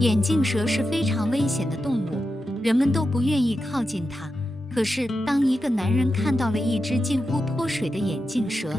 眼镜蛇是非常危险的动物，人们都不愿意靠近它。可是，当一个男人看到了一只近乎脱水的眼镜蛇，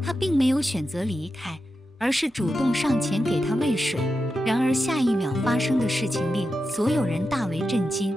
他并没有选择离开，而是主动上前给它喂水。然而，下一秒发生的事情令所有人大为震惊。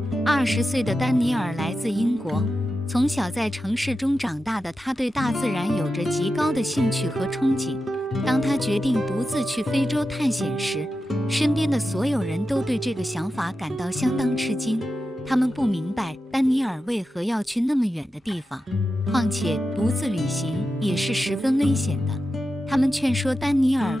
二十岁的丹尼尔来自英国，从小在城市中长大的他，对大自然有着极高的兴趣和憧憬。当他决定独自去非洲探险时，身边的所有人都对这个想法感到相当吃惊。他们不明白丹尼尔为何要去那么远的地方，况且独自旅行也是十分危险的。他们劝说丹尼尔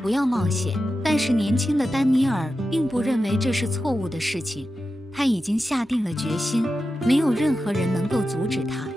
不要冒险，但是年轻的丹尼尔并不认为这是错误的事情。他已经下定了决心，没有任何人能够阻止他。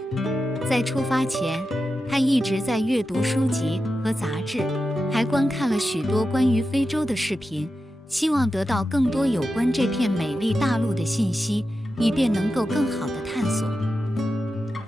在出发前，他一直在阅读书籍和杂志，还观看了许多关于非洲的视频，希望得到更多有关这片美丽大陆的信息，以便能够更好的探索。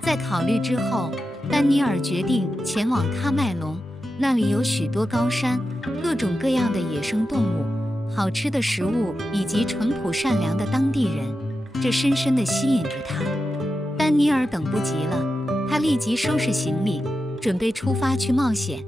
在考虑之后，丹尼尔决定前往喀麦隆，那里有许多高山、各种各样的野生动物、好吃的食物以及淳朴善良的当地人，这深深地吸引着他。丹尼尔等不及了。他立即收拾行李，准备出发去冒险。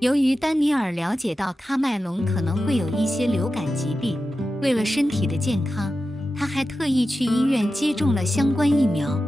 由于丹尼尔了解到喀麦隆可能会有一些流感疾病，为了身体的健康，他还特意去医院接种了相关疫苗。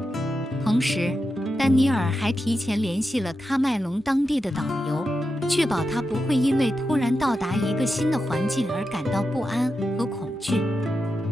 同时，丹尼尔还提前联系了喀麦隆当地的导游，确保他不会因为突然到达一个新的环境而感到不安和恐惧。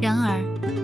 然而，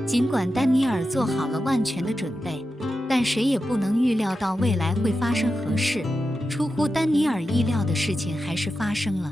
尽管丹尼尔做好了万全的准备。但谁也不能预料到未来会发生何事。出乎丹尼尔意料的事情还是发生了。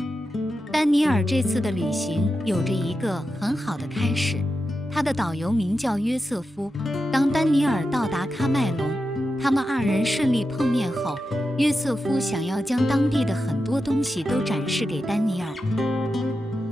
丹尼尔这次的旅行有着一个很好的开始。他的导游名叫约瑟夫。当丹尼尔到达喀麦隆，他们二人顺利碰面后，约瑟夫想要将当地的很多东西都展示给丹尼尔。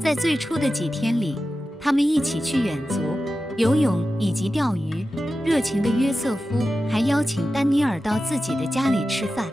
在最初的几天里，他们一起去远足、游泳以及钓鱼。热情的约瑟夫还邀请丹尼尔到自己的家里吃饭，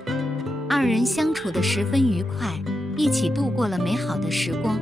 二人相处得十分愉快，一起度过了美好的时光。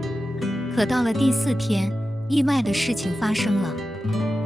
可到了第四天，意外的事情发生了。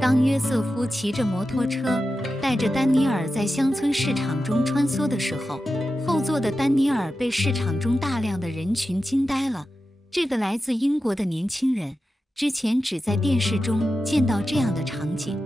当约瑟夫骑着摩托车带着丹尼尔在乡村市场中穿梭的时候，后座的丹尼尔被市场中大量的人群惊呆了。这个来自英国的年轻人之前只在电视中见到这样的场景，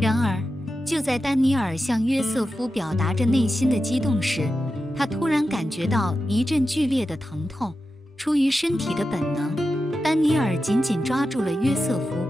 然而。就在丹尼尔向约瑟夫表达着内心的激动时，他突然感觉到一阵剧烈的疼痛。出于身体的本能，丹尼尔紧紧抓住了约瑟夫。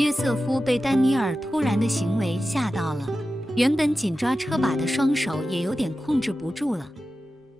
约瑟夫被丹尼尔突然的行为吓到了，原本紧抓车把的双手也有点控制不住了。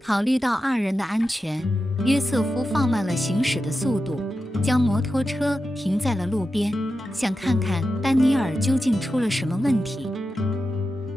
考虑到二人的安全，约瑟夫放慢了行驶的速度，将摩托车停在了路边。想看看丹尼尔究竟出了什么问题。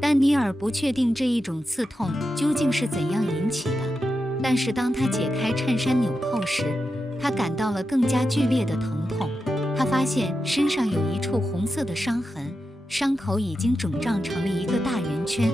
丹尼尔不确定这一种刺痛究竟是怎样引起的，但是当他解开衬衫纽扣时，他感到了更加剧烈的疼痛。他发现身上有一处红色的伤痕，伤口已经肿胀成了一个大圆圈。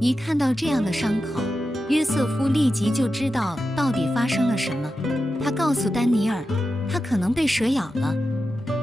一看到这样的伤口，约瑟夫立即就知道到底发生了什么。他告诉丹尼尔，他可能被蛇咬了。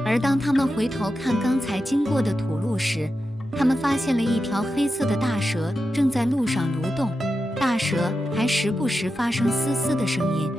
而当他们回头看刚才经过的土路时，他们发现了一条黑色的大蛇正在路上蠕动，大蛇还时不时发生嘶嘶的声音。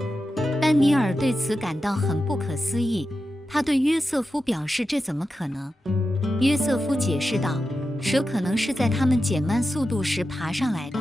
丹尼尔对此感到很不可思议，他对约瑟夫表示：“这怎么可能？”约瑟夫解释道：“蛇可能是在他们减慢速度时爬上来的。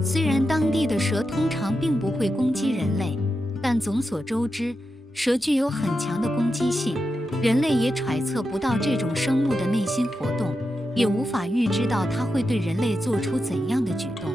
虽然当地的蛇通常并不会攻击人类，但众所周知，蛇具有很强的攻击性。”人类也揣测不到这种生物的内心活动，也无法预知到它会对人类做出怎样的举动。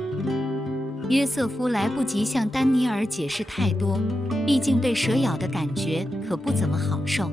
约瑟夫来不及向丹尼尔解释太多，毕竟被蛇咬的感觉可不怎么好受。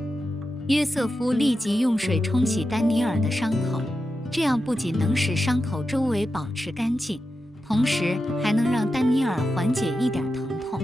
约瑟夫立即用水冲洗丹尼尔的伤口，这样不仅能使伤口周围保持干净，同时还能让丹尼尔缓解一点疼痛。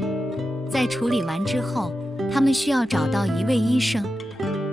在处理完之后，他们需要找到一位医生。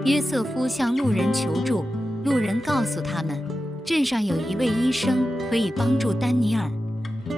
约瑟夫向路人求助，路人告诉他们，镇上有一位医生可以帮助丹尼尔。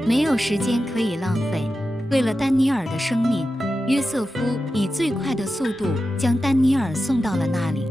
没有时间可以浪费，为了丹尼尔的生命，约瑟夫以最快的速度将丹尼尔送到了那里。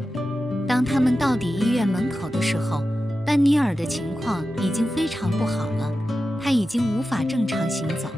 当他们到抵医院门口的时候，丹尼尔的情况已经非常不好了，他已经无法正常行走。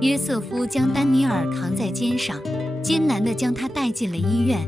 约瑟夫将丹尼尔扛在肩上，艰难地将他带进了医院。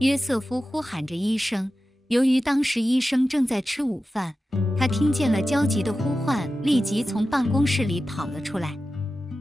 约瑟夫呼喊着医生，由于当时医生正在吃午饭，他听见了焦急的呼唤，立即从办公室里跑了出来。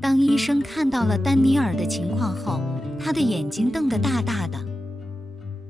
当医生看到了丹尼尔的情况后，他的眼睛瞪得大大的。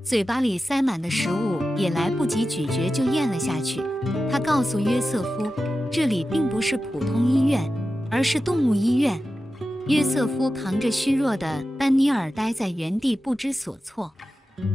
嘴巴里塞满的食物也来不及咀嚼就咽了下去。他告诉约瑟夫，这里并不是普通医院，而是动物医院。约瑟夫扛着虚弱的丹尼尔待在原地不知所措。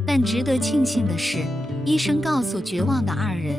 但值得庆幸的是，医生告诉绝望的二人，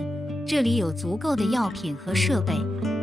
这里有足够的药品和设备，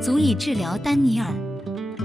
足以治疗丹尼尔。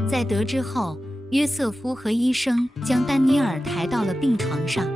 在得知后，约瑟夫和医生将丹尼尔抬到了病床上。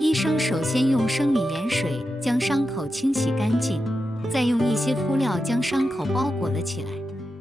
医生首先用生理盐水将伤口清洗干净，再用一些敷料将伤口包裹了起来。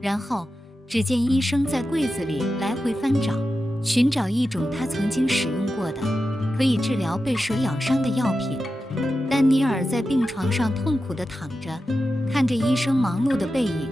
然后，只见医生在柜子里来回翻找，寻找一种他曾经使用过的、可以治疗被蛇咬伤的药品。丹尼尔在病床上痛苦地躺着，看着医生忙碌的背影，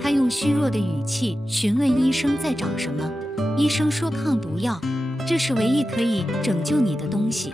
他用虚弱的语气询问医生在找什么。医生说：“抗毒药，这是唯一可以拯救你的东西。”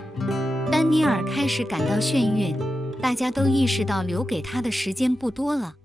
丹尼尔开始感到眩晕，大家都意识到留给他的时间不多了。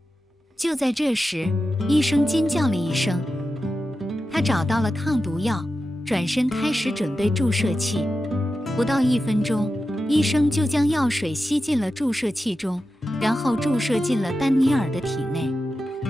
就在这时，医生尖叫了一声，他找到了抗毒药，转身开始准备注射器。不到一分钟，医生就将药水吸进了注射器中，然后注射进了丹尼尔的体内。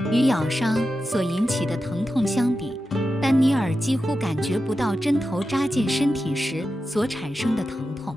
与咬伤所引起的疼痛相比，丹尼尔几乎感觉不到针头扎进身体时所产生的疼痛。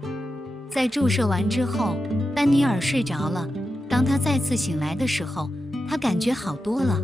在注射完之后，丹尼尔睡着了。当他再次醒来的时候，他感觉好多了。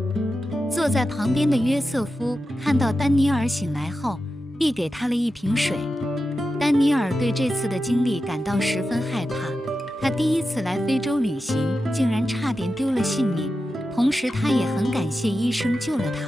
坐在旁边的约瑟夫看到丹尼尔醒来后，递给他了一瓶水。丹尼尔对这次的经历感到十分害怕。他第一次来非洲旅行，竟然差点丢了性命。同时，他也很感谢医生救了他。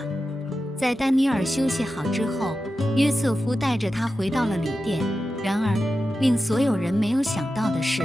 在丹尼尔休息好之后，约瑟夫带着他回到了旅店。然而，令所有人没有想到的是，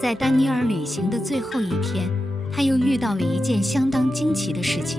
在丹尼尔旅行的最后一天，他又遇到了一件相当惊奇的事情。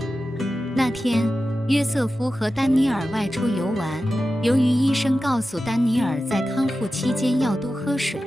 那天，约瑟夫和丹尼尔外出游玩，由于医生告诉丹尼尔在康复期间要多喝水，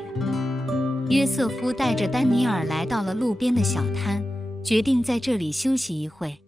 约瑟夫带着丹尼尔来到了路边的小摊，决定在这里休息一会。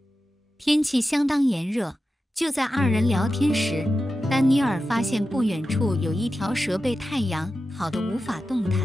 天气相当炎热，就在二人聊天时，丹尼尔发现不远处有一条蛇被太阳烤得无法动弹。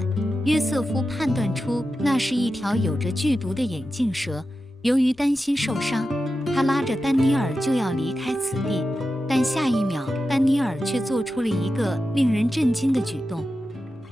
约瑟夫判断出那是一条有着剧毒的眼镜蛇。由于担心受伤，他拉着丹尼尔就要离开此地。但下一秒，丹尼尔却做出了一个令人震惊的举动。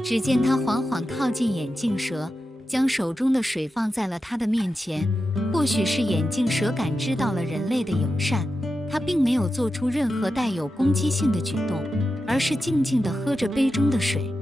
只见他缓缓靠近眼镜蛇，将手中的水放在了他的面前。或许是眼镜蛇感知到了人类的友善。他并没有做出任何带有攻击性的举动，而是静静地喝着杯中的水。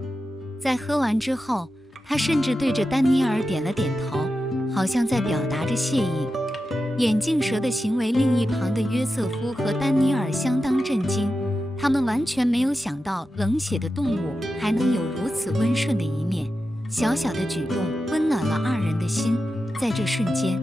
在喝完之后，他甚至对着丹尼尔点了点头，好像在表达着谢意。眼镜蛇的行为，令一旁的约瑟夫和丹尼尔相当震惊，他们完全没有想到冷血的动物还能有如此温顺的一面。小小的举动温暖了二人的心，在这瞬间。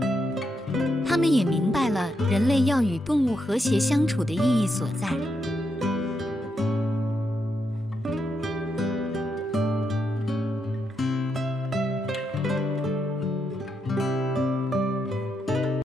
他们也明白了人类要与动物和谐相处的意义所在。